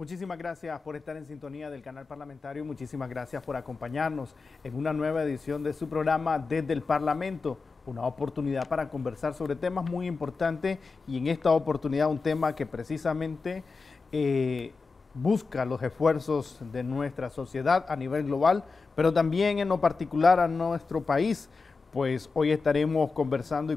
Muchísimas gracias por estar en sintonía del canal parlamentario. Muchísimas gracias por acompañarnos en una nueva edición de su programa Desde el Parlamento. Una oportunidad para conversar sobre temas muy importantes y en esta oportunidad un tema que precisamente eh, busca los esfuerzos de nuestra sociedad a nivel global, pero también en lo particular a nuestro país. Pues hoy estaremos conversando y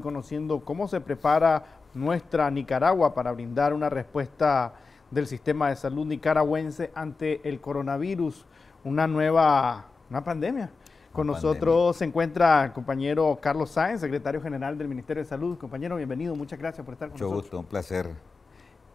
conociendo cómo se prepara nuestra Nicaragua para brindar una respuesta del sistema de salud nicaragüense ante el coronavirus, una nueva una pandemia. Con nosotros se encuentra el compañero Carlos Sáenz, secretario general del Ministerio de Salud. Compañero, bienvenido, muchas gracias por estar con nosotros. Mucho gusto, un placer.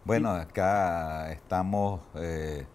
Bueno, acá estamos, eh,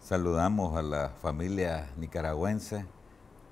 saludamos a la familia nicaragüense,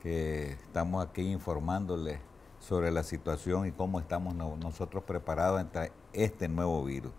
que estamos aquí informándoles sobre la situación y cómo estamos nosotros preparados ante este nuevo virus.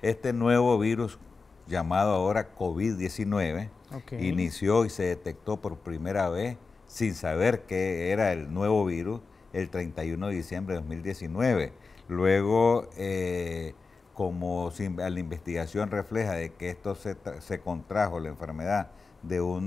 Este nuevo virus llamado ahora COVID-19, inició y se detectó por primera vez sin saber que era el nuevo virus el 31 de diciembre de 2019. Luego, eh, como la investigación refleja de que esto se, contrajo, la enfermedad, de un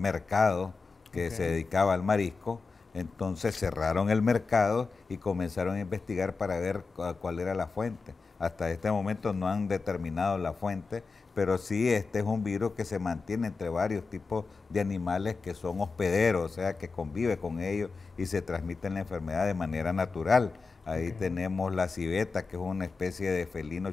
mercado que se dedicaba al marisco, entonces cerraron el mercado y comenzaron a investigar para ver cuál era la fuente. Hasta este momento no han determinado la fuente, pero sí este es un virus que se mantiene entre varios tipos de animales que son hospederos, o sea, que convive con ellos y se transmiten la enfermedad de manera natural. Ahí tenemos la civeta, que es una especie de felino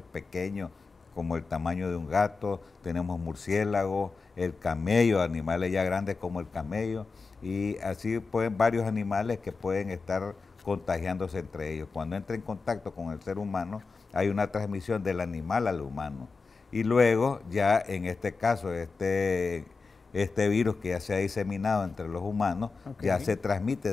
pequeño, como el tamaño de un gato, tenemos murciélagos, el camello, animales ya grandes como el camello, y así pueden varios animales que pueden estar contagiándose entre ellos. Cuando entra en contacto con el ser humano, hay una transmisión del animal al humano y luego ya en este caso, este, este virus que ya se ha diseminado entre los humanos, ya se transmite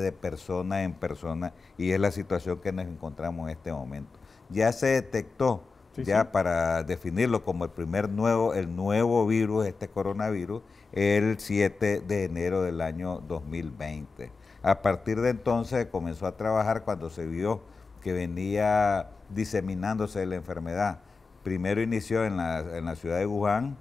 de persona en persona y es la situación que nos encontramos en este momento. Ya se detectó, ya para definirlo como el primer nuevo, el nuevo virus, este coronavirus, el 7 de enero del año 2020. A partir de entonces comenzó a trabajar cuando se vio que venía diseminándose la enfermedad primero inició en la, en la ciudad de Wuhan,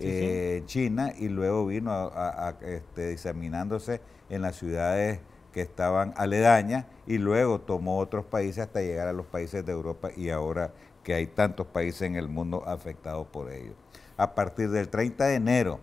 eh, China, y luego vino a, este, diseminándose en las ciudades que estaban aledañas y luego tomó otros países hasta llegar a los países de Europa y ahora que hay tantos países en el mundo afectados por ello. A partir del 30 de enero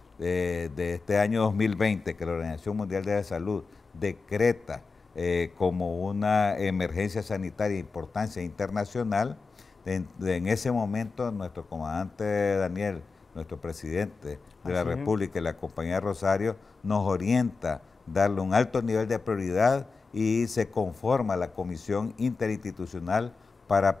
de, este año 2020, que la Organización Mundial de la Salud decreta eh, como una emergencia sanitaria de importancia internacional, en, ese momento nuestro comandante Daniel, nuestro presidente de la República y la compañía Rosario nos orienta darle un alto nivel de prioridad y se conforma la Comisión Interinstitucional para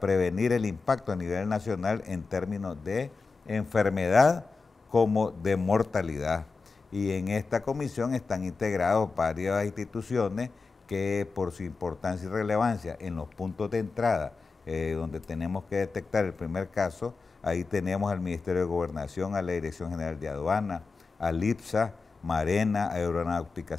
prevenir el impacto a nivel nacional en términos de enfermedad como de mortalidad. Y en esta comisión están integrados varias instituciones que por su importancia y relevancia en los puntos de entrada eh, donde tenemos que detectar el primer caso, ahí tenemos al Ministerio de Gobernación, a la Dirección General de Aduana, al IPSA, Marena, Aeronáutica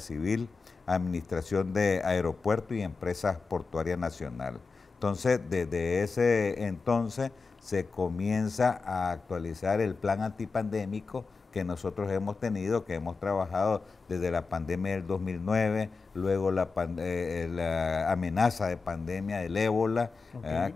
Civil, Administración de Aeropuertos y Empresas Portuarias Nacional. Entonces, desde ese entonces se comienza a actualizar el plan antipandémico que nosotros hemos tenido, que hemos trabajado desde la pandemia del 2009, luego la, eh, la amenaza de pandemia del ébola,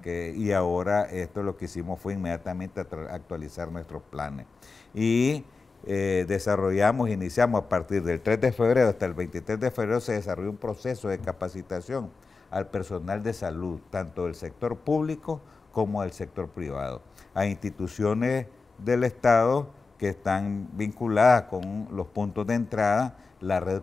que, y ahora esto lo que hicimos fue inmediatamente actualizar nuestros planes. Y eh, desarrollamos, iniciamos a partir del 3 de febrero hasta el 23 de febrero, se desarrolló un proceso de capacitación al personal de salud, tanto del sector público como del sector privado, a instituciones del Estado, que están vinculadas con los puntos de entrada, la red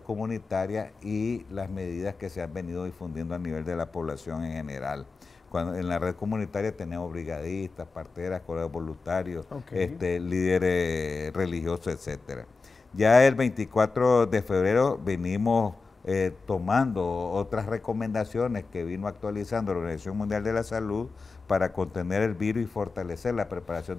comunitaria y las medidas que se han venido difundiendo a nivel de la población en general. Cuando en la red comunitaria tenemos brigadistas, parteras, colegas voluntarios, este, líderes religiosos, etcétera. Ya el 24 de febrero venimos eh, tomando otras recomendaciones que vino actualizando la Organización Mundial de la Salud para contener el virus y fortalecer la preparación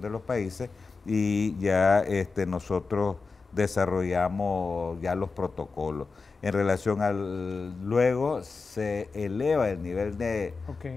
de los países y ya este, nosotros desarrollamos ya los protocolos. En relación al luego se eleva el nivel de,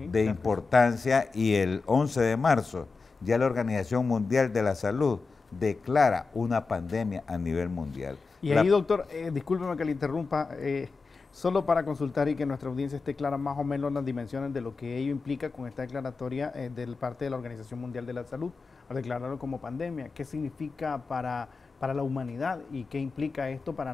de importancia y el 11 de marzo ya la Organización Mundial de la Salud declara una pandemia a nivel mundial. Y ahí, doctor, eh, discúlpeme que le interrumpa, eh, solo para consultar y que nuestra audiencia esté clara más o menos las dimensiones de lo que ello implica con esta declaratoria eh, del parte de la Organización Mundial de la Salud, declararlo como pandemia. ¿Qué significa para, para la humanidad y qué implica esto para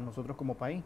nosotros como país?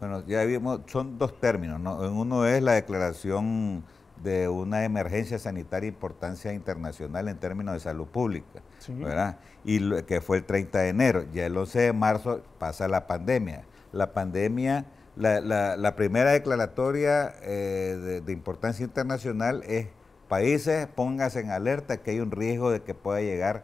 Bueno, ya vimos, son dos términos, ¿no? Uno es la declaración de una emergencia sanitaria de importancia internacional en términos de salud pública, ¿verdad? Y que fue el 30 de enero. Ya el 11 de marzo pasa la pandemia. La pandemia, la, la, primera declaratoria eh, de, importancia internacional es países, pónganse en alerta que hay un riesgo de que pueda llegar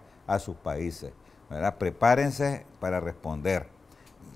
a sus países, ¿verdad? Prepárense para responder.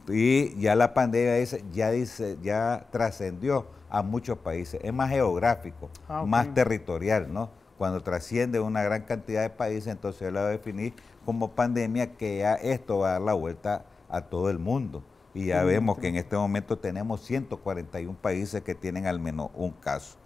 Y ya la pandemia dice, ya dice, ya trascendió a muchos países. Es más geográfico, ah, más territorial, ¿no? Cuando trasciende una gran cantidad de países, entonces yo la voy a definir como pandemia que ya esto va a dar la vuelta a todo el mundo. Y ya vemos que en este momento tenemos 141 países que tienen al menos un caso.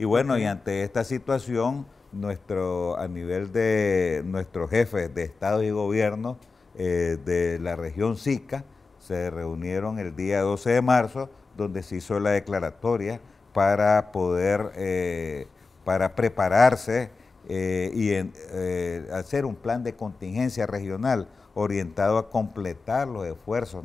Y bueno, y ante esta situación, nuestro, a nivel de nuestros jefes de Estado y Gobierno eh, de la región SICA, se reunieron el día 12 de marzo donde se hizo la declaratoria para poder, eh, para prepararse eh, y hacer un plan de contingencia regional orientado a completar los esfuerzos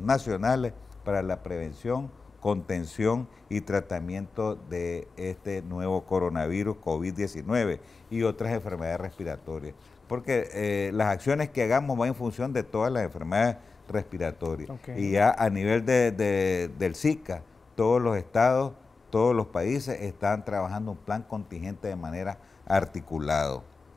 nacionales para la prevención, contención y tratamiento de este nuevo coronavirus COVID-19 y otras enfermedades respiratorias. Porque las acciones que hagamos van en función de todas las enfermedades respiratorias. Y ya a nivel de, del Zika, todos los estados, todos los países están trabajando un plan contingente de manera articulado.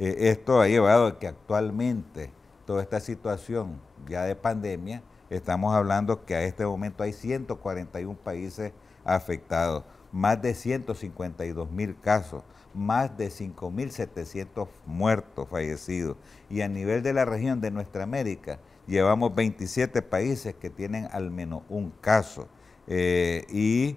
Eh, esto ha llevado a que actualmente toda esta situación ya de pandemia, estamos hablando que a este momento hay 141 países afectados, más de 152 mil casos, más de 5.700 muertos, fallecidos. Y a nivel de la región de nuestra América, llevamos 27 países que tienen al menos un caso. Eh, y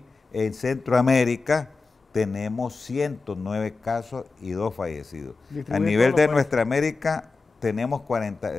en Centroamérica tenemos 109 casos y dos fallecidos. A nivel de nuestra América tenemos 40,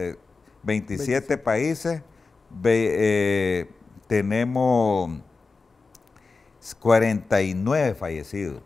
27, eh, países, eh, tenemos 49 fallecidos,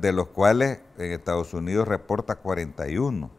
de los cuales en Estados Unidos reporta 41,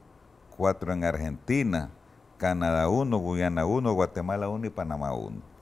4 en Argentina, Canadá 1, Guyana 1, Guatemala 1 y Panamá 1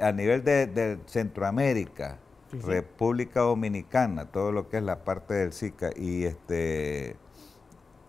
a nivel de, Centroamérica, República Dominicana, todo lo que es la parte del SICA y este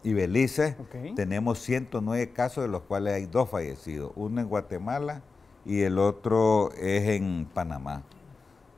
y Belice, tenemos 109 casos de los cuales hay dos fallecidos, uno en Guatemala y el otro es en Panamá.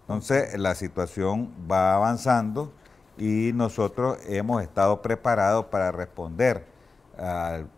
Entonces la situación va avanzando y nosotros hemos estado preparados para responder al,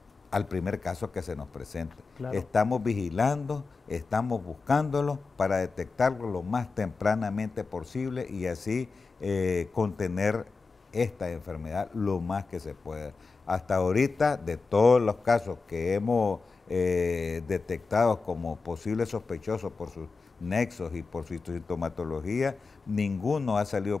al primer caso que se nos presente. Estamos vigilando, estamos buscándolo para detectarlo lo más tempranamente posible y así eh, contener esta enfermedad lo más que se pueda. Hasta ahorita, de todos los casos que hemos eh, detectado como posibles sospechosos por sus nexos y por su sintomatología, ninguno ha salido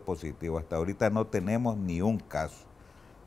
positivo. Hasta ahorita no tenemos ni un caso.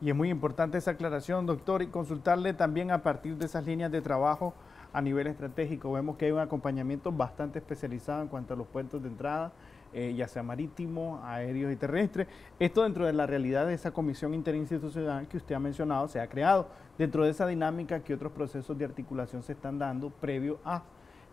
Y es muy importante esa aclaración, doctor, y consultarle también a partir de esas líneas de trabajo a nivel estratégico. Vemos que hay un acompañamiento bastante especializado en cuanto a los puertos de entrada, eh, ya sea marítimo, aéreos y terrestres. Esto dentro de la realidad de esa comisión interinstitucional que usted ha mencionado se ha creado. Dentro de esa dinámica, ¿qué otros procesos de articulación se están dando previo a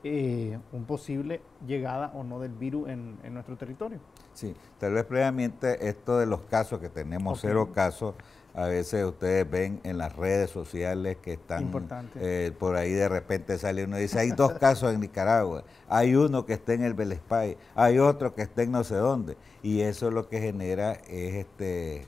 eh, un posible llegada o no del virus en, nuestro territorio? Sí, tal vez previamente esto de los casos, que tenemos cero casos, a veces ustedes ven en las redes sociales que están eh, por ahí de repente sale uno y dice, hay dos casos en Nicaragua, hay uno que está en el Belespay, hay otro que está en no sé dónde, y eso lo que genera es este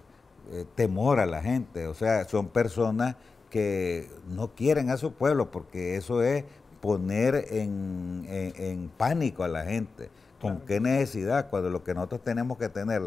eh, temor a la gente, o sea, son personas que no quieren a su pueblo porque eso es poner en, pánico a la gente. ¿Con qué necesidad? Cuando lo que nosotros tenemos que tener,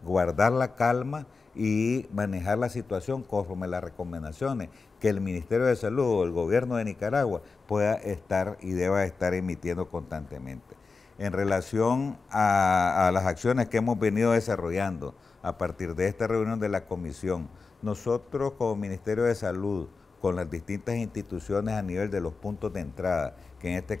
guardar la calma y manejar la situación conforme las recomendaciones que el Ministerio de Salud o el gobierno de Nicaragua pueda estar y deba estar emitiendo constantemente. En relación a, las acciones que hemos venido desarrollando a partir de esta reunión de la comisión, nosotros como Ministerio de Salud, con las distintas instituciones a nivel de los puntos de entrada, que en este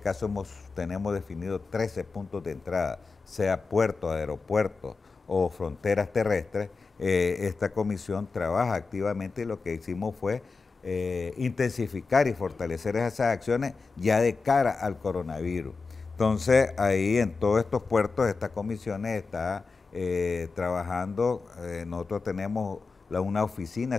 caso tenemos definido 13 puntos de entrada, sea puertos, aeropuertos o fronteras terrestres, eh, esta comisión trabaja activamente y lo que hicimos fue eh, intensificar y fortalecer esas acciones ya de cara al coronavirus. Entonces, ahí en todos estos puertos, esta comisión está eh, trabajando. nosotros tenemos una oficina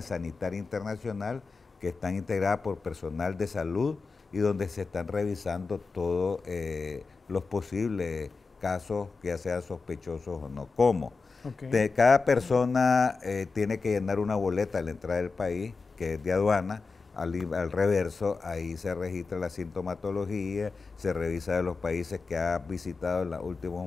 sanitaria internacional que están integradas por personal de salud y donde se están revisando todos eh, los posibles casos que ya sean sospechosos o no. ¿Cómo? De, cada persona eh, tiene que llenar una boleta a la entrada del país, que es de aduana, al, reverso, ahí se registra la sintomatología, se revisa de los países que ha visitado en los últimos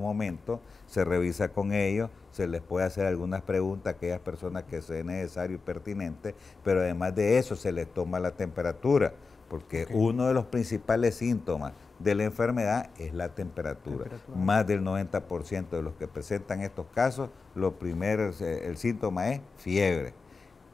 momentos, se revisa con ellos, se les puede hacer algunas preguntas a aquellas personas que sea necesario y pertinente, pero además de eso se les toma la temperatura, porque uno de los principales síntomas de la enfermedad es la temperatura. Más del 90% de los que presentan estos casos, lo primero, el síntoma es fiebre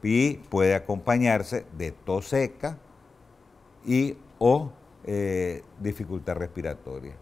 y puede acompañarse de tos seca y o eh, dificultad respiratoria.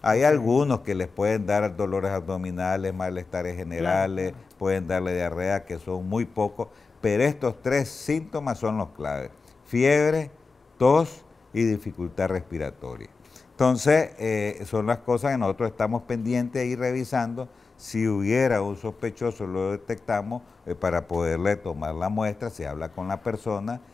Hay algunos que les pueden dar dolores abdominales, malestares generales, pueden darle diarrea, que son muy pocos, pero estos tres síntomas son los claves. Fiebre, tos y dificultad respiratoria. Entonces, eh, son las cosas que nosotros estamos pendientes y revisando. Si hubiera un sospechoso, lo detectamos eh, para poderle tomar la muestra, se habla con la persona,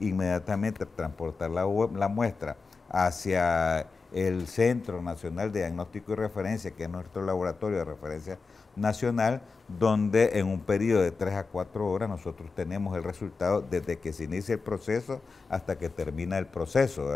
inmediatamente transportar la, la muestra hacia el Centro Nacional de Diagnóstico y Referencia, que es nuestro laboratorio de referencia nacional, donde en un periodo de 3 a 4 horas nosotros tenemos el resultado desde que se inicia el proceso hasta que termina el proceso,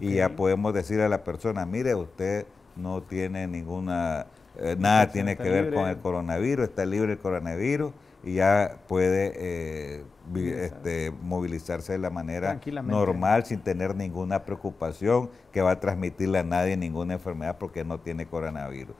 Y ya podemos decir a la persona, mire, usted no tiene ninguna eh, nada tiene que ver con el coronavirus, está libre el coronavirus y ya puede eh, este, movilizarse de la manera normal sin tener ninguna preocupación que va a transmitirle a nadie ninguna enfermedad porque no tiene coronavirus.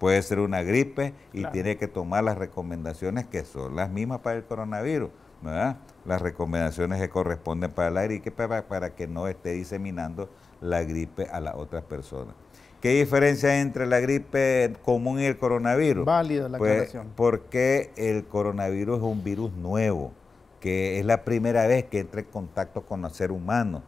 Puede ser una gripe y tiene que tomar las recomendaciones que son las mismas para el coronavirus, ¿verdad? Las recomendaciones que corresponden para la gripe para, para que no esté diseminando la gripe a las otras personas. ¿Qué diferencia hay entre la gripe común y el coronavirus? Válida la pues, Porque el coronavirus es un virus nuevo, que es la primera vez que entra en contacto con el ser humano,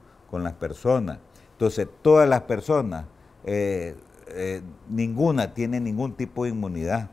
con las personas. Entonces, todas las personas, eh, eh, ninguna tiene ningún tipo de inmunidad.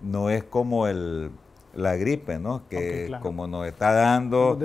No es como el, la gripe, ¿no? Que como nos está dando,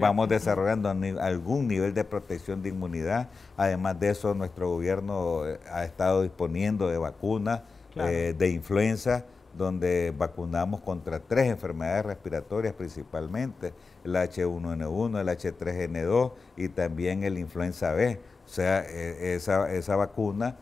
vamos, eh, desarrollando algún nivel de protección de inmunidad. Además de eso, nuestro gobierno eh, ha estado disponiendo de vacunas eh, de influenza, donde vacunamos contra tres enfermedades respiratorias principalmente, el H1N1, el H3N2 y también el influenza B. O sea, e, esa, esa vacuna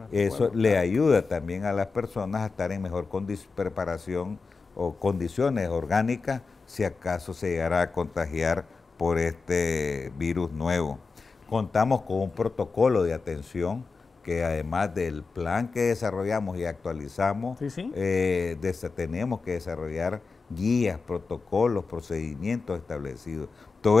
eso le ayuda también a las personas a estar en mejor preparación o condiciones orgánicas si acaso se llegara a contagiar por este virus nuevo. Contamos con un protocolo de atención que además del plan que desarrollamos y actualizamos, eh, tenemos que desarrollar guías, protocolos, procedimientos establecidos. Todo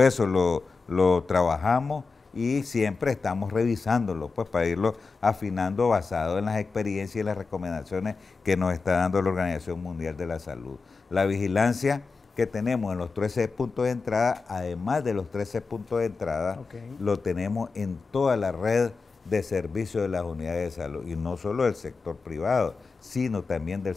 eso lo, lo trabajamos y siempre estamos revisándolo, pues para irlo afinando basado en las experiencias y las recomendaciones que nos está dando la Organización Mundial de la Salud. La vigilancia que tenemos en los 13 puntos de entrada, además de los 13 puntos de entrada, lo tenemos en toda la red de servicios de las unidades de salud, y no solo del sector privado, sino también del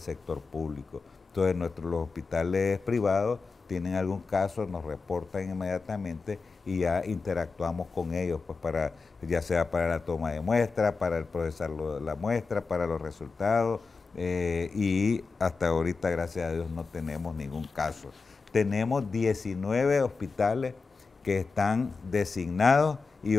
sector público. Entonces, nuestros, los hospitales privados tienen algún caso, nos reportan inmediatamente y ya interactuamos con ellos, pues para, ya sea para la toma de muestra, para el procesar la muestra, para los resultados, eh, y hasta ahorita, gracias a Dios, no tenemos ningún caso. Tenemos 19 hospitales que están designados y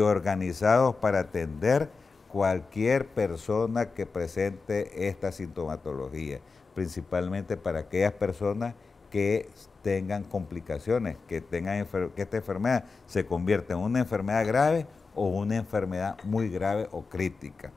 organizados para atender cualquier persona que presente esta sintomatología, principalmente para aquellas personas que tengan complicaciones, que, tengan que esta enfermedad se convierta en una enfermedad grave o una enfermedad muy grave o crítica.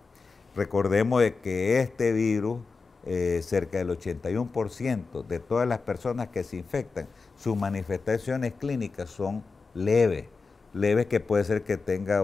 Recordemos de que este virus, eh, cerca del 81% de todas las personas que se infectan, sus manifestaciones clínicas son leves, leves que puede ser que tenga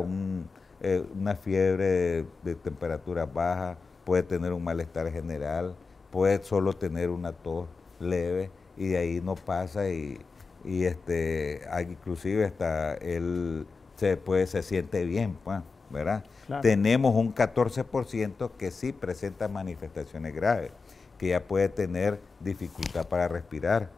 eh, una fiebre de, temperatura baja, puede tener un malestar general, puede solo tener una tos leve y de ahí no pasa y, este, inclusive hasta él se, puede, se siente bien, pues, ¿verdad? Tenemos un 14% que sí presenta manifestaciones graves, que ya puede tener dificultad para respirar.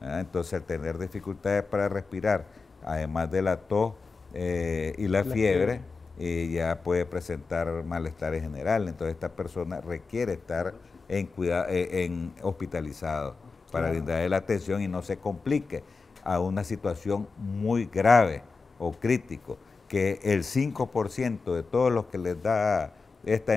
Entonces, al tener dificultades para respirar, además de la tos eh, y la, fiebre, eh, ya puede presentar malestar en general. Entonces, esta persona requiere estar en, cuidado, eh, en hospitalizado para brindarle la atención y no se complique a una situación muy grave o crítico que el 5% de todos los que les da esta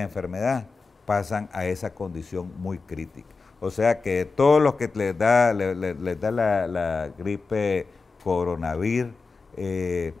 enfermedad pasan a esa condición muy crítica. O sea que todos los que les da, les, da la, gripe coronavirus, eh,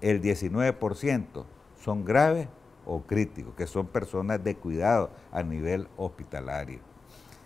el 19% son graves o críticos, que son personas de cuidado a nivel hospitalario.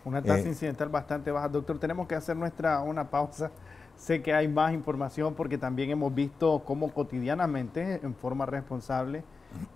Una tasa eh, incidental bastante baja. Doctor, tenemos que hacer nuestra una pausa. Sé que hay más información porque también hemos visto cómo cotidianamente, en forma responsable,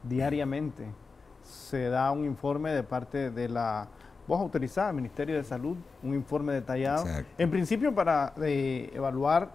diariamente, se da un informe de parte de la voz autorizada Ministerio de Salud, un informe detallado. En principio para eh, evaluar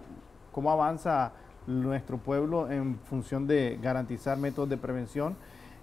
cómo avanza nuestro pueblo en función de garantizar métodos de prevención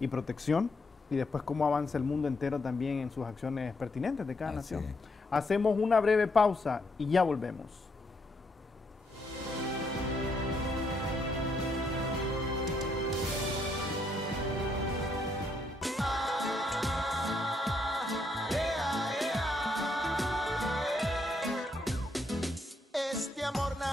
y protección y después cómo avanza el mundo entero también en sus acciones pertinentes de cada nación. Hacemos una breve pausa y ya volvemos.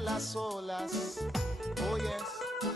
las olas. Oyes, con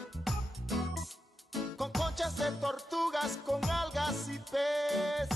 de tortugas, con algas y peces.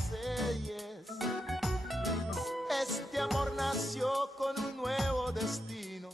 Este amor nació con un nuevo destino.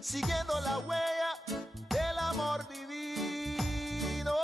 Siguiendo la huella del amor divino.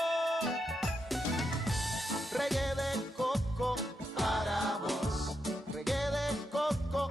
Reggae de coco para vos. Reggae de coco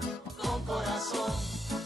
corazón.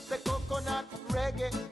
The coconut reggae.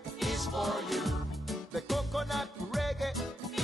The coconut reggae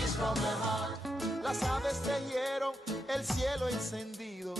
is from the heart. Las aves tejieron el cielo encendido.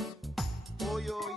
Hoy, hoy.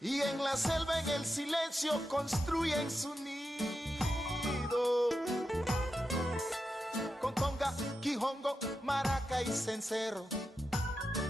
Y en la selva, en el silencio, construyen su nido. Con conga, quijongo, maraca y cencerro.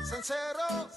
Cencerro.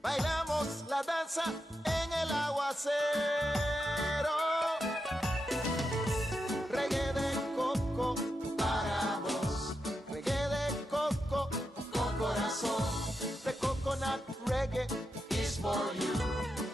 Bailamos la danza en el aguacero. Reggae is for you.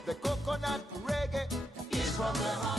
The coconut reggae is from the heart.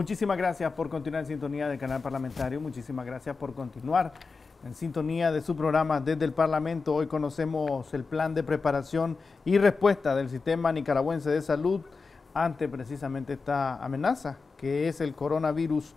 Muchísimas gracias por continuar en sintonía del canal parlamentario. Muchísimas gracias por continuar en sintonía de su programa desde el Parlamento. Hoy conocemos el plan de preparación y respuesta del sistema nicaragüense de salud ante precisamente esta amenaza que es el coronavirus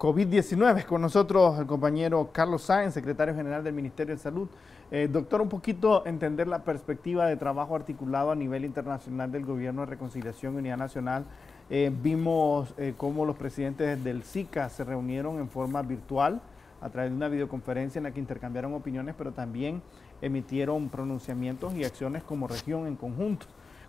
COVID-19. Con nosotros el compañero Carlos Sáenz, secretario general del Ministerio de Salud. Eh, doctor, un poquito entender la perspectiva de trabajo articulado a nivel internacional del Gobierno de Reconciliación y Unidad Nacional. Eh, vimos eh, cómo los presidentes del SICA se reunieron en forma virtual a través de una videoconferencia en la que intercambiaron opiniones, pero también emitieron pronunciamientos y acciones como región en conjunto.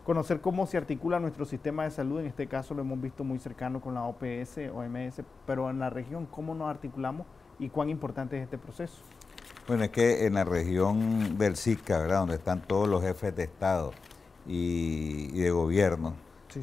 Conocer cómo se articula nuestro sistema de salud, en este caso lo hemos visto muy cercano con la OPS, OMS, pero en la región, ¿cómo nos articulamos y cuán importante es este proceso? Bueno, es que en la región del SICA, ¿verdad? donde están todos los jefes de Estado y, de gobierno,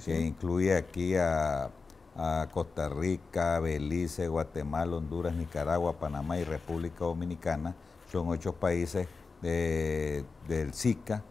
que incluye aquí a a Costa Rica, Belice, Guatemala, Honduras, Nicaragua, Panamá y República Dominicana. Son ocho países del SICA,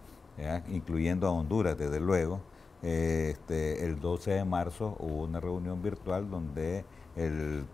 incluyendo a Honduras, desde luego. Este, el 12 de marzo hubo una reunión virtual donde el,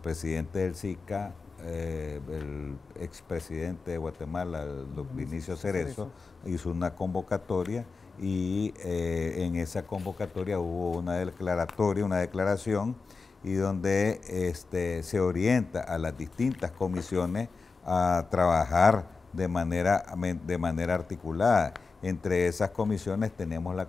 presidente del SICA, eh, el expresidente de Guatemala, el Vinicio Cerezo, hizo una convocatoria y eh, en esa convocatoria hubo una declaratoria, una declaración y donde este, se orienta a las distintas comisiones a trabajar de manera, de manera articulada. Entre esas comisiones tenemos la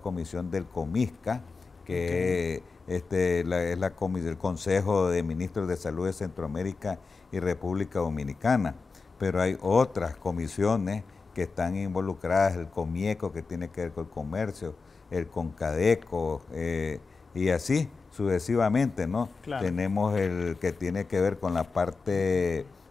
comisión del COMISCA, que este, es la, el Consejo de Ministros de Salud de Centroamérica y República Dominicana, pero hay otras comisiones que están involucradas, el COMIECO que tiene que ver con el comercio, el CONCADECO eh, y así sucesivamente, ¿no? Tenemos el que tiene que ver con la parte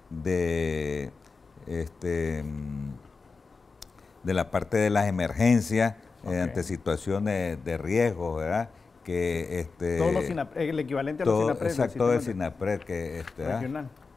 de este de la parte de las emergencias eh, ante situaciones de riesgo, ¿verdad? Que este todo el equivalente a los SINAPRED. Exacto, todo el SINAPRED que este.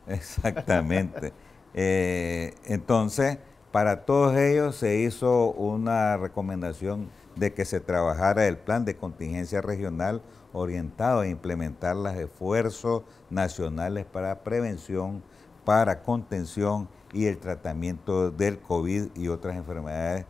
Exactamente. Eh, entonces, para todos ellos se hizo una recomendación de que se trabajara el plan de contingencia regional orientado a implementar los esfuerzos nacionales para prevención, para contención y el tratamiento del COVID y otras enfermedades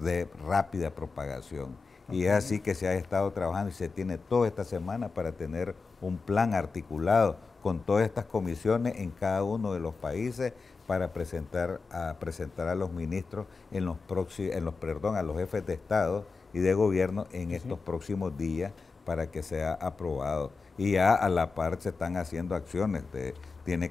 de rápida propagación. Y es así que se ha estado trabajando y se tiene toda esta semana para tener un plan articulado con todas estas comisiones en cada uno de los países para presentar a, presentar a los ministros en los próximos, en los, perdón, a los jefes de Estado y de gobierno en estos próximos días para que sea aprobado. Y ya a la par se están haciendo acciones, de, tiene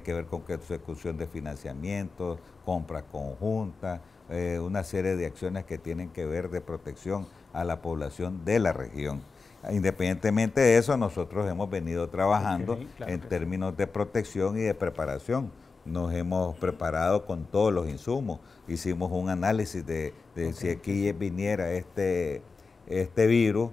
que ver con ejecución de financiamiento, compras conjuntas, eh, una serie de acciones que tienen que ver de protección a la población de la región. Independientemente de eso, nosotros hemos venido trabajando en términos de protección y de preparación nos hemos preparado con todos los insumos. Hicimos un análisis de, si aquí viniera este, este virus,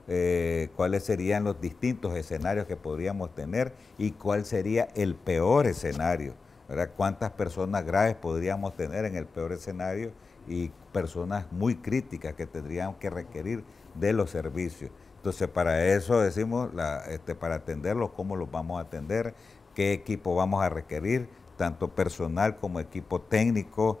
eh, cuáles serían los distintos escenarios que podríamos tener y cuál sería el peor escenario. ¿verdad? ¿Cuántas personas graves podríamos tener en el peor escenario y personas muy críticas que tendrían que requerir de los servicios? Entonces, para eso decimos, este, para atenderlos, cómo los vamos a atender, qué equipo vamos a requerir, tanto personal como equipo técnico,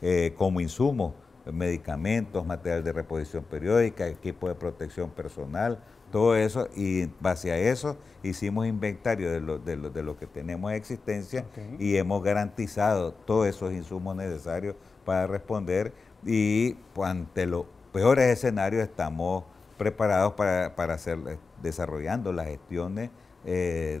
eh, como insumos, medicamentos, material de reposición periódica, equipo de protección personal, todo eso, y base a eso hicimos inventario de lo, de lo, de lo que tenemos en existencia y hemos garantizado todos esos insumos necesarios para responder y ante los peores escenarios estamos preparados para, para hacer, desarrollando las gestiones eh,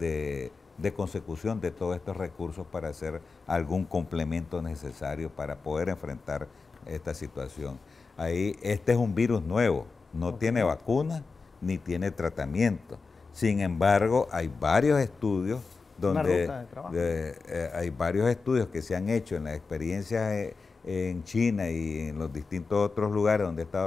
de de consecución de todos estos recursos para hacer algún complemento necesario para poder enfrentar esta situación. Ahí, este es un virus nuevo, no tiene vacuna ni tiene tratamiento. Sin embargo, hay varios estudios donde eh, hay varios estudios que se han hecho en las experiencias eh, en China y en los distintos otros lugares donde estaba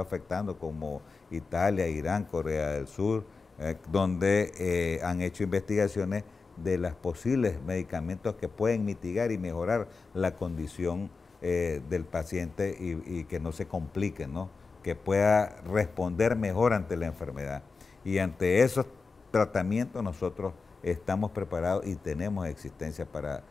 afectando, como Italia, Irán, Corea del Sur, eh, donde han hecho investigaciones de los posibles medicamentos que pueden mitigar y mejorar la condición eh, del paciente y, que no se complique, ¿no? que pueda responder mejor ante la enfermedad. Y ante esos tratamientos nosotros estamos preparados y tenemos existencia para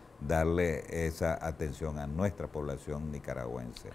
darle esa atención a nuestra población nicaragüense.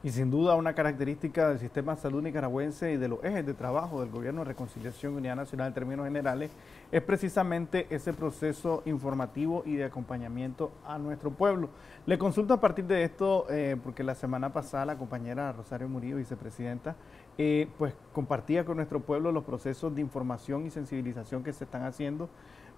Y sin duda una característica del sistema de salud nicaragüense y de los ejes de trabajo del Gobierno de Reconciliación y Unidad Nacional en términos generales es precisamente ese proceso informativo y de acompañamiento a nuestro pueblo. Le consulto a partir de esto, eh, porque la semana pasada la compañera Rosario Murillo, vicepresidenta, eh, pues compartía con nuestro pueblo los procesos de información y sensibilización que se están haciendo,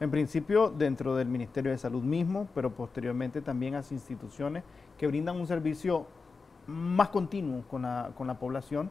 en principio dentro del Ministerio de Salud mismo, pero posteriormente también a las instituciones que brindan un servicio más continuo con la, con la población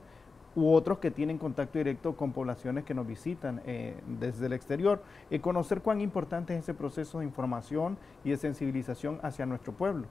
u otros que tienen contacto directo con poblaciones que nos visitan eh, desde el exterior. y conocer cuán importante es ese proceso de información y de sensibilización hacia nuestro pueblo.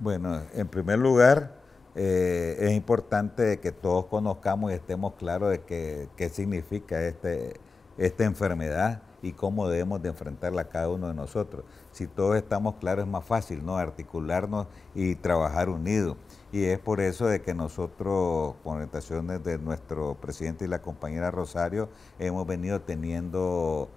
Bueno, en primer lugar, eh, es importante que todos conozcamos y estemos claros de qué significa este, esta enfermedad y cómo debemos de enfrentarla cada uno de nosotros. Si todos estamos claros es más fácil, ¿no? Articularnos y trabajar unidos y es por eso de que nosotros, con orientaciones de nuestro presidente y la compañera Rosario, hemos venido teniendo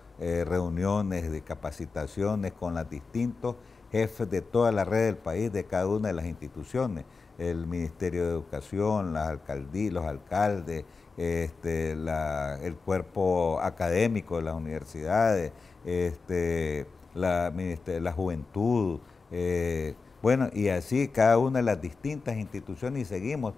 eh, reuniones de capacitaciones con los distintos jefes de toda la red del país, de cada una de las instituciones, el Ministerio de Educación, las alcaldías, los alcaldes, este, el cuerpo académico de las universidades, este, la, juventud, eh, bueno, y así cada una de las distintas instituciones y seguimos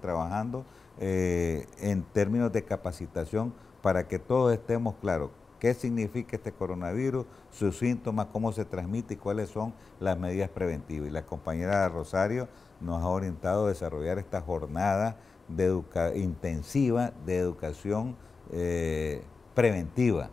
trabajando eh, en términos de capacitación para que todos estemos claros qué significa este coronavirus, sus síntomas, cómo se transmite y cuáles son las medidas preventivas. Y la compañera Rosario nos ha orientado a desarrollar esta jornada de intensiva de educación eh, preventiva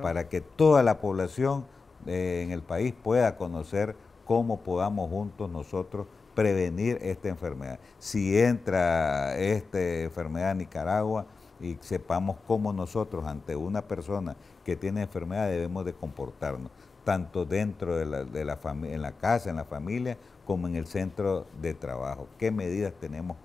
para que toda la población eh, en el país pueda conocer cómo podamos juntos nosotros prevenir esta enfermedad. Si entra esta enfermedad a Nicaragua y sepamos cómo nosotros ante una persona que tiene enfermedad debemos de comportarnos, tanto dentro de la, de la en la casa, en la familia, como en el centro de trabajo. ¿Qué medidas tenemos,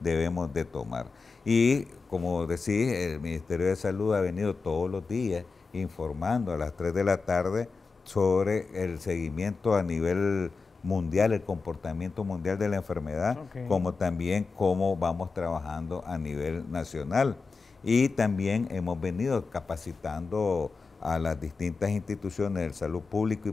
debemos de tomar? Y como decís, el Ministerio de Salud ha venido todos los días informando a las 3 de la tarde sobre el seguimiento a nivel mundial, el comportamiento mundial de la enfermedad, como también cómo vamos trabajando a nivel nacional. Y también hemos venido capacitando a las distintas instituciones de salud público y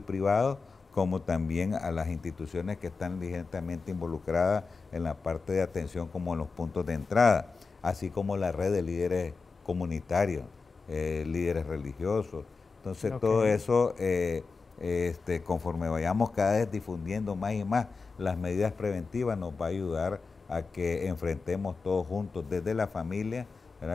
privado, como también a las instituciones que están directamente involucradas en la parte de atención como en los puntos de entrada, así como la red de líderes comunitarios, eh, líderes religiosos, entonces todo eso, eh, este, conforme vayamos cada vez difundiendo más y más las medidas preventivas, nos va a ayudar a que enfrentemos todos juntos, desde la familia,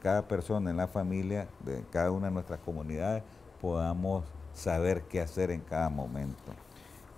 cada persona en la familia, de cada una de nuestras comunidades, podamos saber qué hacer en cada momento.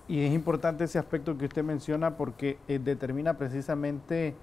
Y es importante ese aspecto que usted menciona porque eh, determina precisamente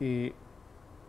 eh,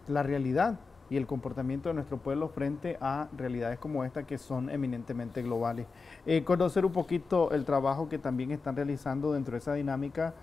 la realidad y el comportamiento de nuestro pueblo frente a realidades como esta que son eminentemente globales. Eh, conocer un poquito el trabajo que también están realizando dentro de esa dinámica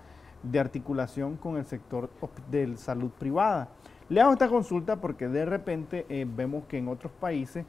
de articulación con el sector de salud privada. Le hago esta consulta porque de repente eh, vemos que en otros países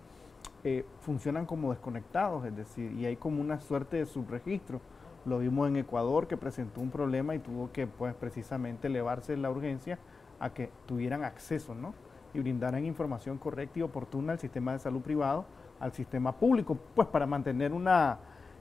eh, funcionan como desconectados, es decir, y hay como una suerte de subregistro. Lo vimos en Ecuador que presentó un problema y tuvo que pues precisamente elevarse la urgencia a que tuvieran acceso, ¿no? Y brindaran información correcta y oportuna al sistema de salud privado, al sistema público, pues para mantener una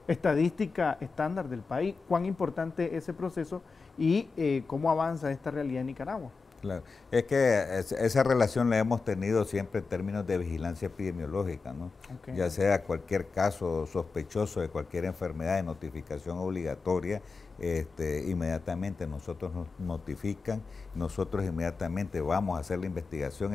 estadística estándar del país. ¿Cuán importante es ese proceso y eh, cómo avanza esta realidad en Nicaragua? Claro, es que esa relación la hemos tenido siempre en términos de vigilancia epidemiológica, ¿no? Ya sea cualquier caso sospechoso de cualquier enfermedad de notificación obligatoria, este, inmediatamente nosotros nos notifican, nosotros inmediatamente vamos a hacer la investigación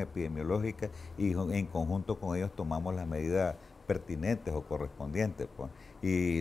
epidemiológica y en conjunto con ellos tomamos las medidas pertinentes o correspondientes. Pues. Y,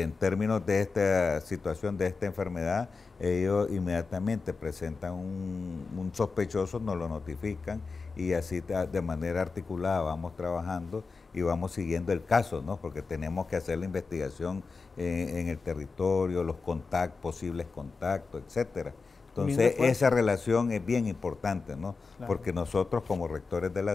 en términos de esta situación, de esta enfermedad, ellos inmediatamente presentan un, sospechoso, nos lo notifican y así de manera articulada vamos trabajando y vamos siguiendo el caso, ¿no? porque tenemos que hacer la investigación en, el territorio, los contactos, posibles contactos, etcétera. Entonces, esa relación es bien importante, ¿no? Porque nosotros como rectores de la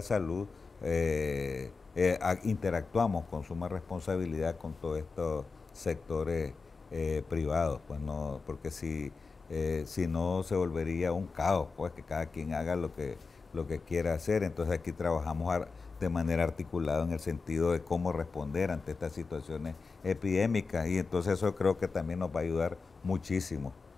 salud eh, eh, interactuamos con suma responsabilidad con todos estos sectores eh, privados, pues no, porque si, eh, si no se volvería un caos, pues que cada quien haga lo que, lo que quiera hacer. Entonces aquí trabajamos de manera articulada en el sentido de cómo responder ante estas situaciones epidémicas y entonces eso creo que también nos va a ayudar muchísimo.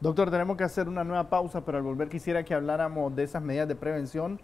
Doctor, tenemos que hacer una nueva pausa, pero al volver quisiera que habláramos de esas medidas de prevención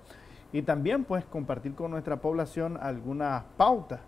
y también pues compartir con nuestra población algunas pautas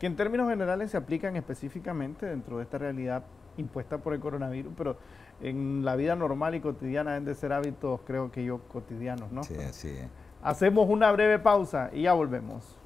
que en términos generales se aplican específicamente dentro de esta realidad impuesta por el coronavirus, pero en la vida normal y cotidiana deben de ser hábitos, creo que yo, cotidianos, ¿no? Sí, así Hacemos una breve pausa y ya volvemos.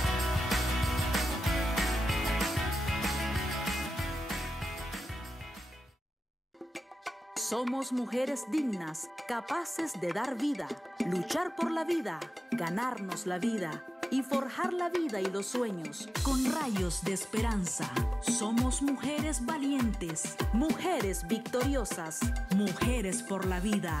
Somos mujeres dignas, capaces de dar vida, luchar por la vida, ganarnos la vida y forjar la vida y los sueños con rayos de esperanza. Somos mujeres valientes, mujeres victoriosas, mujeres por la vida.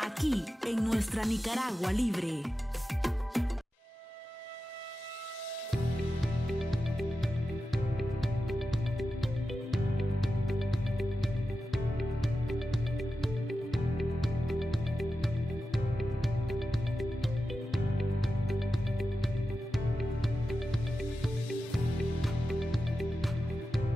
Aquí en nuestra Nicaragua libre.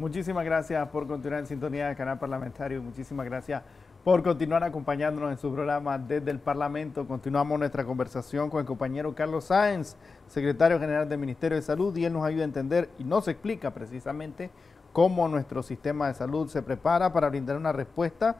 Muchísimas gracias por continuar en sintonía del canal parlamentario. Muchísimas gracias por continuar acompañándonos en su programa desde el Parlamento. Continuamos nuestra conversación con el compañero Carlos Sáenz, secretario general del Ministerio de Salud, y él nos ayuda a entender y nos explica precisamente cómo nuestro sistema de salud se prepara para brindar una respuesta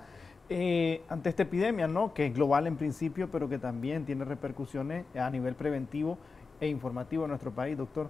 eh, ante esta epidemia, ¿no? que es global en principio, pero que también tiene repercusiones a nivel preventivo e informativo en nuestro país, doctor.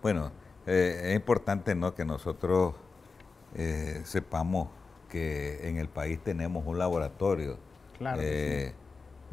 Bueno, eh, es importante ¿no? que nosotros eh, sepamos que en el país tenemos un laboratorio eh,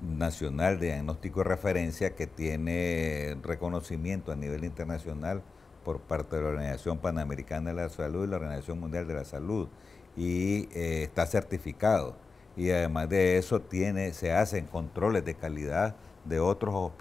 nacional de diagnóstico y referencia que tiene reconocimiento a nivel internacional por parte de la Organización Panamericana de la Salud y la Organización Mundial de la Salud y está certificado y además de eso tiene se hacen controles de calidad de otros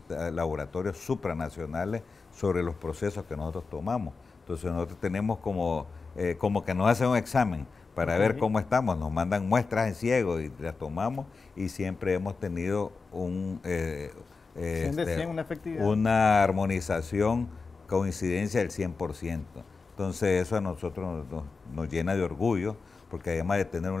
laboratorios supranacionales sobre los procesos que nosotros tomamos. Entonces nosotros tenemos como, eh, como que nos hacen un examen para ver cómo estamos, nos mandan muestras en ciego y las tomamos y siempre hemos tenido un, eh, este, una, una armonización, coincidencia del 100%. Entonces eso a nosotros nos, llena de orgullo, porque además de tener un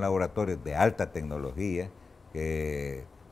laboratorio de alta tecnología,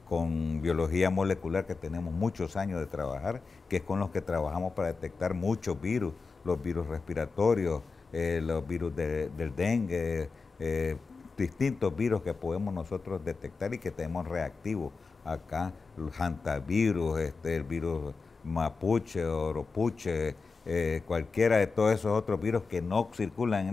con biología molecular que tenemos muchos años de trabajar, que es con los que trabajamos para detectar muchos virus, los virus respiratorios, eh, los virus del dengue, eh, distintos virus que podemos nosotros detectar y que tenemos reactivos. Acá, el hantavirus, este, el virus mapuche, oropuche, eh, cualquiera de todos esos otros virus que no circulan en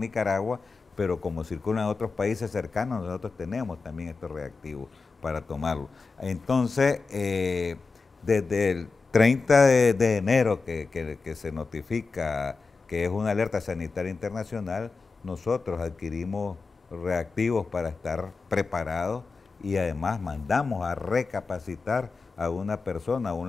Nicaragua, pero como circulan en otros países cercanos, nosotros tenemos también estos reactivos para tomarlo. Entonces, eh, desde el 30 de, enero que, se notifica que es una alerta sanitaria internacional, nosotros adquirimos reactivos para estar preparados y además mandamos a recapacitar a una persona, a un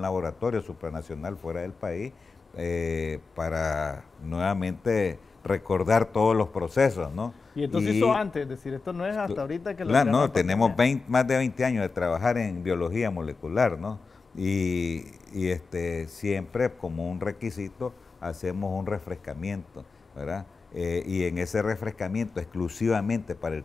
laboratorio supranacional fuera del país, eh, para nuevamente recordar todos los procesos, ¿no? Y entonces hizo antes, es decir, esto no es hasta ahorita que lo Claro, no, tenemos más de 20 años de trabajar en biología molecular, ¿no? Y, este, siempre como un requisito hacemos un refrescamiento, ¿verdad? Eh, y en ese refrescamiento exclusivamente para el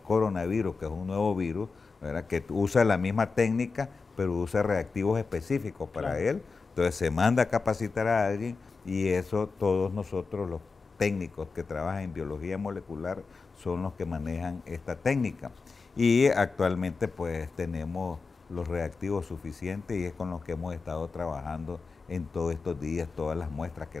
coronavirus, que es un nuevo virus, ¿verdad? que usa la misma técnica, pero usa reactivos específicos para él. Entonces se manda a capacitar a alguien y eso todos nosotros los técnicos que trabajan en biología molecular son los que manejan esta técnica. Y actualmente pues tenemos los reactivos suficientes y es con los que hemos estado trabajando en todos estos días, todas las muestras que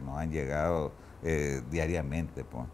nos han llegado eh, diariamente. Pues.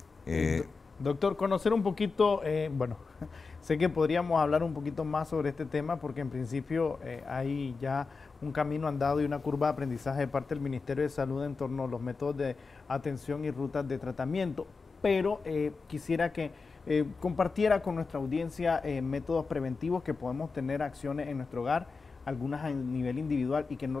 Eh, Doctor, conocer un poquito, eh, bueno, sé que podríamos hablar un poquito más sobre este tema porque en principio hay ya un camino andado y una curva de aprendizaje de parte del Ministerio de Salud en torno a los métodos de atención y rutas de tratamiento, pero eh, quisiera que eh, compartiera con nuestra audiencia eh, métodos preventivos que podemos tener acciones en nuestro hogar, algunas a nivel individual y que no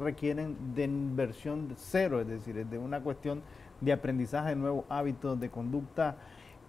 requieren de inversión cero, es decir, es de una cuestión de aprendizaje de nuevos hábitos de conducta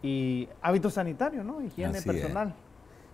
y hábitos sanitarios, ¿no? Higiene personal.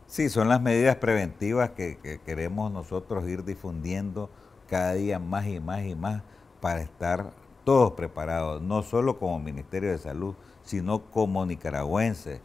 Sí, son las medidas preventivas que, que queremos nosotros ir difundiendo cada día más y más y más para estar todos preparados, no solo como Ministerio de Salud, sino como nicaragüenses,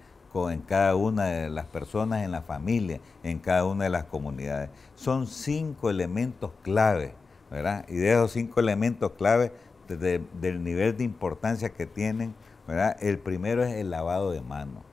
en cada una de las personas en la familia, en cada una de las comunidades. Son cinco elementos clave, ¿verdad? Y de esos cinco elementos clave, del nivel de importancia que tienen, ¿verdad? El primero es el lavado de manos.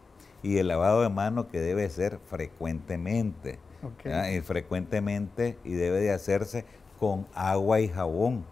Y el lavado de manos que debe ser frecuentemente. Y frecuentemente y debe de hacerse con agua y jabón.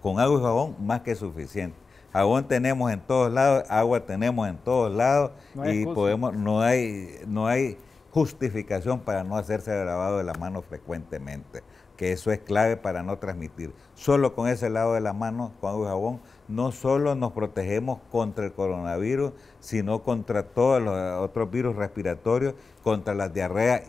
Con agua y jabón más que suficiente. Jabón tenemos en todos lados, agua tenemos en todos lados y podemos, no hay, no hay justificación para no hacerse el lavado de la mano frecuentemente, que eso es clave para no transmitir. Solo con ese lavado de la mano, con agua y jabón, no solo nos protegemos contra el coronavirus, sino contra todos los otros virus respiratorios, contra las diarreas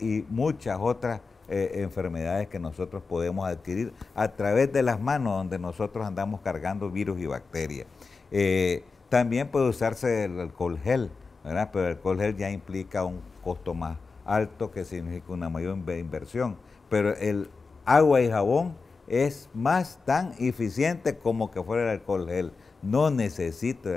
y muchas otras eh, enfermedades que nosotros podemos adquirir a través de las manos donde nosotros andamos cargando virus y bacterias. Eh, también puede usarse el alcohol gel, ¿verdad? pero el alcohol gel ya implica un costo más alto que significa una mayor inversión. Pero el agua y jabón es más tan eficiente como que fuera el alcohol gel. No necesito el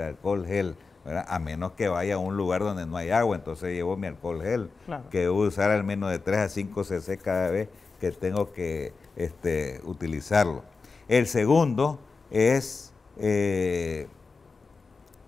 alcohol gel a menos que vaya a un lugar donde no hay agua, entonces llevo mi alcohol gel, que debo usar al menos de 3 a 5 cc cada vez que tengo que este, utilizarlo. El segundo es eh,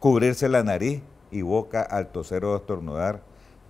cubrirse la nariz y boca al toser o estornudar.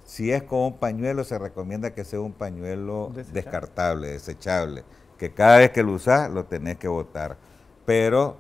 Si es con un pañuelo, se recomienda que sea un pañuelo descartable, desechable, que cada vez que lo usas lo tenés que botar. Pero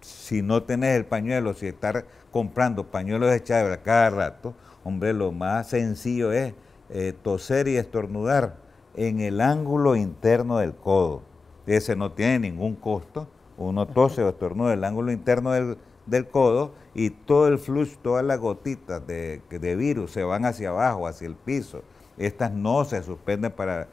si no tenés el pañuelo, si estar comprando pañuelos de a cada rato, hombre, lo más sencillo es eh, toser y estornudar en el ángulo interno del codo. Ese no tiene ningún costo. Uno tose o estornuda en el ángulo interno del, codo y todo el flujo, todas las gotitas de, virus se van hacia abajo, hacia el piso. Estas no se suspenden para,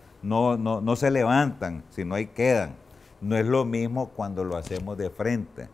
no, no, no se levantan, sino ahí quedan. No es lo mismo cuando lo hacemos de frente.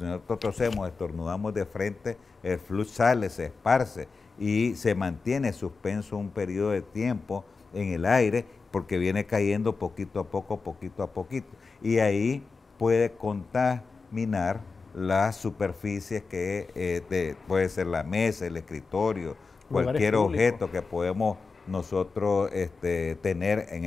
Nosotros tosemos, estornudamos de frente, el flujo sale, se esparce y se mantiene suspenso un periodo de tiempo en el aire porque viene cayendo poquito a poco, poquito a poquito. Y ahí puede contaminar las superficies que eh, puede ser la mesa, el escritorio, cualquier objeto que podemos nosotros este, tener en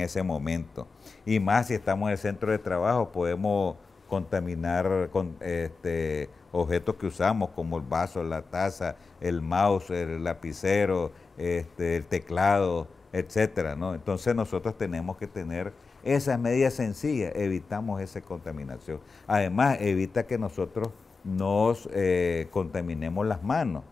ese momento. Y más si estamos en el centro de trabajo, podemos contaminar con este, objetos que usamos como el vaso, la taza, el mouse, el lapicero, este, el teclado, etcétera, ¿no? Entonces nosotros tenemos que tener esas medidas sencillas, evitamos esa contaminación. Además, evita que nosotros nos eh, contaminemos las manos.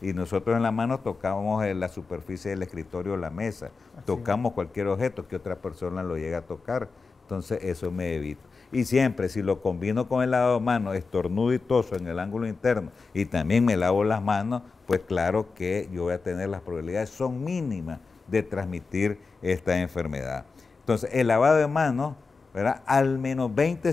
Y nosotros en la mano tocamos en la superficie del escritorio o la mesa, tocamos cualquier objeto que otra persona lo llegue a tocar. Entonces eso me evita. Y siempre, si lo combino con el lavado de manos, estornudo y toso en el ángulo interno y también me lavo las manos, pues claro que yo voy a tener las probabilidades, son mínimas de transmitir esta enfermedad. Entonces, el lavado de manos, ¿verdad? Al menos 20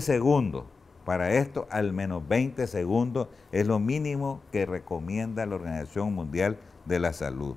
segundos. Para esto, al menos 20 segundos es lo mínimo que recomienda la Organización Mundial de la Salud.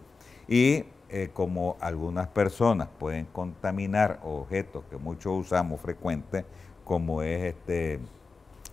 Y eh, como algunas personas pueden contaminar objetos que muchos usamos frecuente, como es este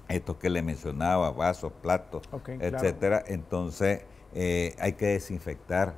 estos que le mencionaba, vasos, platos, etcétera, entonces eh, hay que desinfectar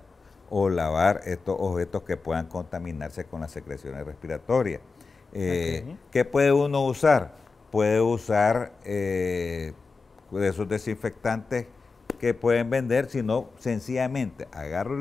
o lavar estos objetos que puedan contaminarse con las secreciones respiratorias. Eh, ¿Qué puede uno usar? Puede usar eh, esos desinfectantes que pueden vender, sino sencillamente agarro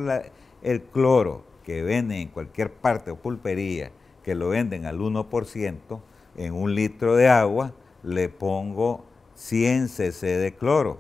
el cloro que venden en cualquier parte o pulpería, que lo venden al 1%, en un litro de agua le pongo 100 cc de cloro.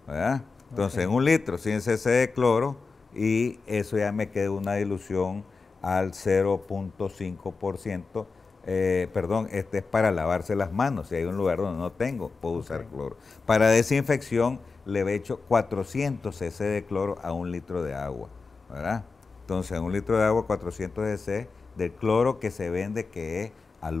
Entonces, en un litro, 100 cc de cloro, y eso ya me queda una dilución al 0.5%. Eh, perdón, este es para lavarse las manos. Si hay un lugar donde no tengo, puedo usar cloro. Para desinfección le he hecho 400 cc de cloro a un litro de agua. ¿verdad? Entonces, en un litro de agua, 400 cc del cloro que se vende que es al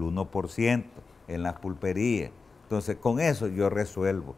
1% en las pulperías. Entonces, con eso yo resuelvo.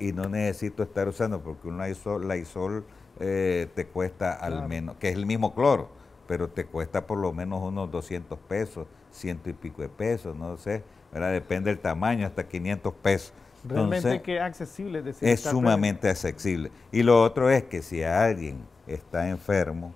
Y no necesito estar usando, porque un la isol eh, te cuesta al menos, que es el mismo cloro, pero te cuesta por lo menos unos 200 pesos, ciento y pico de pesos, no sé, depende del tamaño, hasta 500 pesos. Realmente que es accesible. Decir, es sumamente accesible. Y lo otro es que si alguien está enfermo,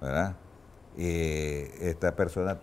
¿verdad? Eh, esta persona,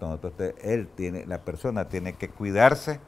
él tiene, la persona tiene que cuidarse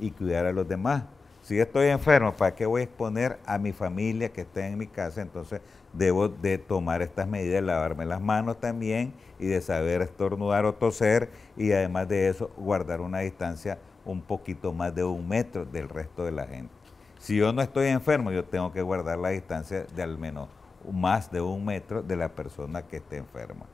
y cuidar a los demás. Si estoy enfermo, ¿para qué voy a exponer a mi familia que está en mi casa? Entonces debo de tomar estas medidas, lavarme las manos también y de saber estornudar o toser y además de eso guardar una distancia un poquito más de un metro del resto de la gente. Si yo no estoy enfermo, yo tengo que guardar la distancia de al menos más de un metro de la persona que esté enferma.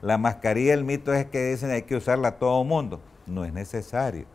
La mascarilla, el mito es que dicen hay que usarla a todo mundo. No es necesario.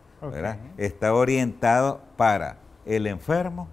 Está orientado para el enfermo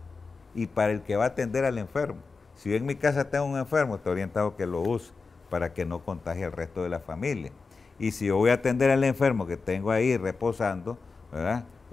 y para el que va a atender al enfermo. Si yo en mi casa tengo un enfermo, está orientado que lo use para que no contagie al resto de la familia. Y si yo voy a atender al enfermo que tengo ahí reposando,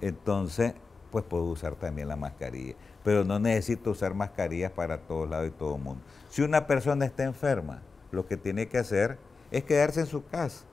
entonces pues puedo usar también la mascarilla. Pero no necesito usar mascarillas para todos lados y todo el mundo. Si una persona está enferma, lo que tiene que hacer es quedarse en su casa.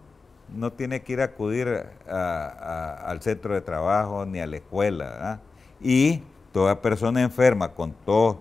No tiene que ir a acudir al centro de trabajo ni a la escuela. Y toda persona enferma con tos,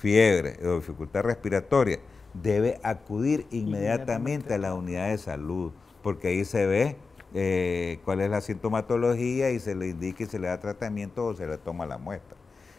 fiebre o dificultad respiratoria, debe acudir inmediatamente, a la unidad de salud, porque ahí se ve eh, cuál es la sintomatología y se le indica y se le da tratamiento o se le toma la muestra.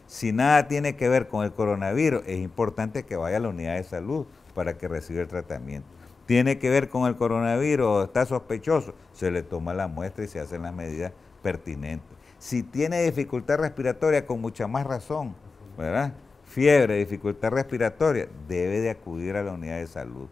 Si nada tiene que ver con el coronavirus, es importante que vaya a la unidad de salud para que reciba el tratamiento. Tiene que ver con el coronavirus o está sospechoso, se le toma la muestra y se hacen las medidas pertinentes. Si tiene dificultad respiratoria, con mucha más razón, ¿verdad? Fiebre, dificultad respiratoria, debe de acudir a la unidad de salud.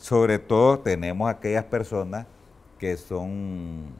Sobre todo tenemos aquellas personas que son,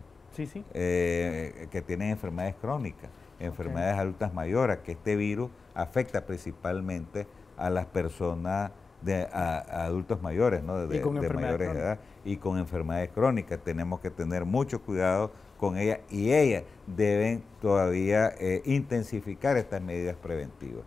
eh, que tienen enfermedades crónicas, enfermedades adultas mayores, que este virus afecta principalmente a las personas de adultos mayores, ¿no? de, de mayores edad y con enfermedades crónicas. Tenemos que tener mucho cuidado con ellas y ellas deben todavía eh, intensificar estas medidas preventivas.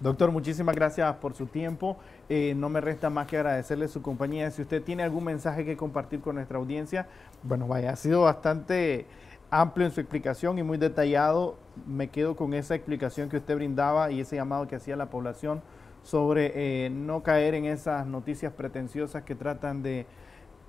Doctor, muchísimas gracias por su tiempo. Eh, no me resta más que agradecerle su compañía. Si usted tiene algún mensaje que compartir con nuestra audiencia, bueno, vaya, ha sido bastante amplio en su explicación y muy detallado. Me quedo con esa explicación que usted brindaba y ese llamado que hacía la población sobre eh, no caer en esas noticias pretenciosas que tratan de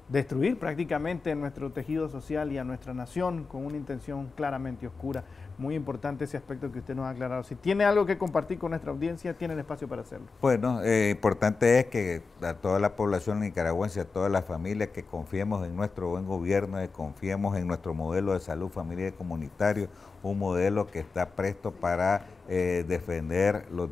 destruir prácticamente nuestro tejido social y a nuestra nación con una intención claramente oscura. Muy importante ese aspecto que usted nos ha aclarado. Si tiene algo que compartir con nuestra audiencia, tiene el espacio para hacerlo. Bueno, eh, importante es que a toda la población nicaragüense, a todas las familias, que confiemos en nuestro buen gobierno, que confiemos en nuestro modelo de salud familiar y comunitario, un modelo que está presto para eh, defender los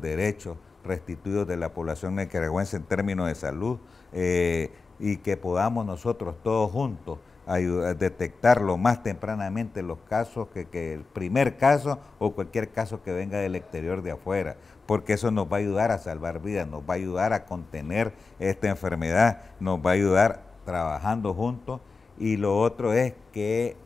derechos restituidos de la población nicaragüense en términos de salud. Eh, y que podamos nosotros todos juntos ayudar, detectar lo más tempranamente los casos, que, que, el primer caso o cualquier caso que venga del exterior de afuera, porque eso nos va a ayudar a salvar vidas, nos va a ayudar a contener esta enfermedad, nos va a ayudar trabajando juntos. Y lo otro es que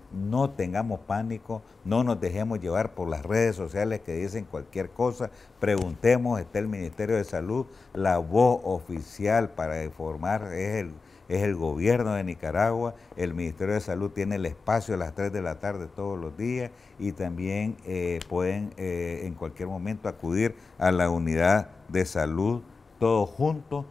no tengamos pánico, no nos dejemos llevar por las redes sociales que dicen cualquier cosa, preguntemos, está el Ministerio de Salud, la voz oficial para informar es el, es el gobierno de Nicaragua, el Ministerio de Salud tiene el espacio a las 3 de la tarde todos los días y también eh, pueden eh, en cualquier momento acudir a la unidad de salud todos juntos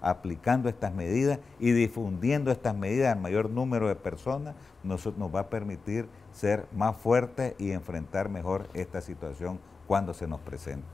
aplicando estas medidas y difundiendo estas medidas al mayor número de personas, nos, nos va a permitir ser más fuertes y enfrentar mejor esta situación cuando se nos presente.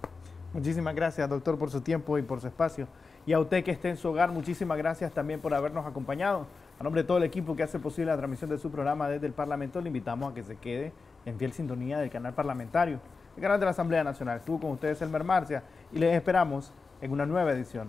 Muchísimas gracias, doctor, por su tiempo y por su espacio. Y a usted que esté en su hogar, muchísimas gracias también por habernos acompañado. A nombre de todo el equipo que hace posible la transmisión de su programa desde el Parlamento, le invitamos a que se quede en fiel sintonía del canal parlamentario, el canal de la Asamblea Nacional. Estuvo con ustedes Elmer Marcia y les esperamos en una nueva edición